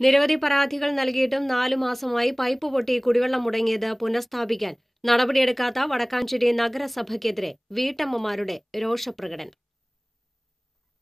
നിരവധി പരാതികൾ നൽകിയിട്ടും നാലു മാസമായി പൈപ്പ് പൊട്ടി കുടിവെള്ളം മുടങ്ങിയത് പുനഃസ്ഥാപിക്കാൻ നടപടിയെടുക്കാത്ത വടക്കാഞ്ചേരി നഗരസഭയ്ക്കെതിരെ വീട്ടമ്മമാരുടെ രോഷപ്രകടനം.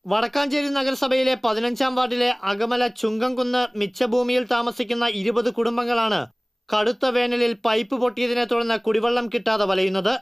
വടക്കാഞ്ചേരി നഗരസഭയിലെ പതിനഞ്ചാം വാർഡിലെ അകമല ചുങ്കംകുന്ന് മിച്ചഭൂമിയിൽ താമസിക്കുന്ന ഇരുപത് കുടുംബങ്ങളാണ് കടുത്ത വേനലിൽ പൈപ്പ് പൊട്ടിയതിനെ തുടർന്ന് കുടിവെള്ളം കിട്ടാതെ വലയുന്നത്.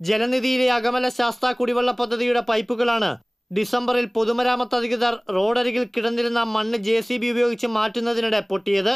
ജലനിധിയിലെ അകമല ശാസ്ത്ര കുടിവെള്ള പദ്ധതിയുടെ പൈപ്പുകളാണ് ഡിസംബറിൽ പൊതുമരാമത്ത് അധികൃതർ റോഡരികിൽ കിടന്നിരുന്ന മണ്ണ് ജെ സി ബി ഉപയോഗിച്ച് മാറ്റുന്നതിനിടെ പൊട്ടിയത്.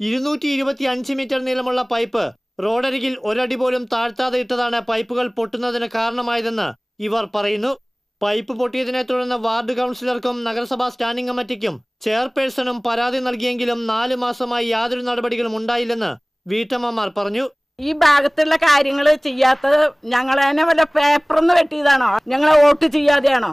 ഇരുന്നൂറ്റി ഇരുപത്തി അഞ്ച് മീറ്റർ നീളമുള്ള പൈപ്പ് റോഡരികിൽ ഒരടി പോലും താഴ്ത്താതെ ഇട്ടതാണ് പൈപ്പുകൾ പൊട്ടുന്നതിന് കാരണമായതെന്ന് ഇവർ പറയുന്നു. പൈപ്പ് പൊട്ടിയതിനെ തുടർന്ന് വാർഡ് കൗൺസിലർക്കും നഗരസഭാ സ്റ്റാൻഡിംഗ് കമ്മിറ്റിക്കും ചെയർപേഴ്സണും പരാതി നൽകിയെങ്കിലും നാലു മാസമായി യാതൊരു നടപടികളും ഉണ്ടായില്ലെന്ന് വീട്ടമ്മമാർ പറഞ്ഞു. ഈ ഭാഗത്തുള്ള കാര്യങ്ങൾ ചെയ്യാത്തത് ഞങ്ങളെന്നെ വല്ല പേപ്പറൊന്ന് വെട്ടിയതാണോ? ഞങ്ങളെ വോട്ട് ചെയ്യാതെയാണോ?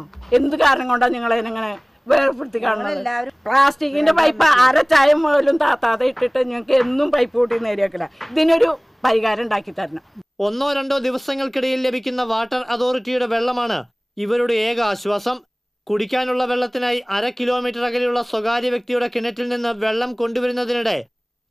എന്ത് കാരണം കൊണ്ടാണ് ഞങ്ങളെ ഇങ്ങനെ വേർപ്പെടുത്തി കാണുന്നത്? പ്ലാസ്റ്റിക്കിന്റെ പൈപ്പ് അര ചായം പോലും താത്താതെ ഇട്ടിട്ട് ഞങ്ങൾക്ക് എന്നും പൈപ്പ് കൂട്ടി നേരിയാക്കില്ല ഇതിനൊരു പരിഹാരം ഉണ്ടാക്കി തരണം. ഒന്നോ രണ്ടോ ദിവസങ്ങൾക്കിടയിൽ ലഭിക്കുന്ന വാട്ടർ അതോറിറ്റിയുടെ വെള്ളമാണ് ഇവരുടെ ഏക ആശ്വാസം. കുടിക്കാനുള്ള വെള്ളത്തിനായി അര കിലോമീറ്റർ അകലെയുള്ള സ്വകാര്യ വ്യക്തിയുടെ കിണറ്റിൽ നിന്ന് വെള്ളം കൊണ്ടുവരുന്നതിനിടെ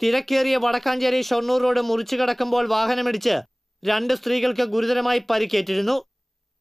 തിരക്കേറിയ വടക്കാഞ്ചേരി ഷൊർണൂർ റോഡ് മുറിച്ചു കടക്കുമ്പോൾ വാഹനമിടിച്ച് രണ്ട് സ്ത്രീകൾക്ക് ഗുരുതരമായി പരിക്കേറ്റിരുന്നു.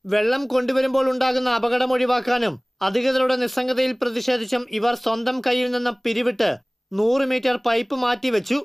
വെള്ളം കൊണ്ടുവരുമ്പോൾ ഉണ്ടാകുന്ന അപകടം ഒഴിവാക്കാനും അധികൃതരുടെ നിസ്സംഗതയിൽ പ്രതിഷേധിച്ചും ഇവർ സ്വന്തം കയ്യിൽ നിന്ന് പിരിവിട്ട് നൂറ് മീറ്റർ പൈപ്പ് മാറ്റിവെച്ചു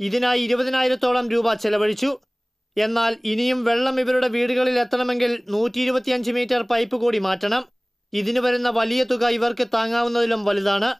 ഇതിനായി ഇരുപതിനായിരത്തോളം രൂപ ചെലവഴിച്ചു. എന്നാൽ ഇനിയും വെള്ളം ഇവരുടെ വീടുകളിൽ എത്തണമെങ്കിൽ നൂറ്റി ഇരുപത്തിയഞ്ച് മീറ്റർ പൈപ്പ് കൂടി മാറ്റണം. ഇതിനു വരുന്ന വലിയ തുക ഇവർക്ക് താങ്ങാവുന്നതിലും വലുതാണ്.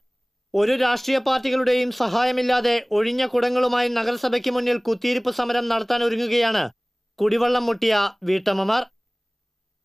ഒരു രാഷ്ട്രീയ പാർട്ടികളുടെയും സഹായമില്ലാതെ ഒഴിഞ്ഞ കുടങ്ങളുമായി നഗരസഭയ്ക്ക് മുന്നിൽ കുത്തിയിരിപ്പ് സമരം നടത്താൻ ഒരുങ്ങുകയാണ് കുടിവെള്ളം മുട്ടിയ വീട്ടമ്മമാർ.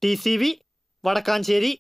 ടി വടക്കാഞ്ചേരി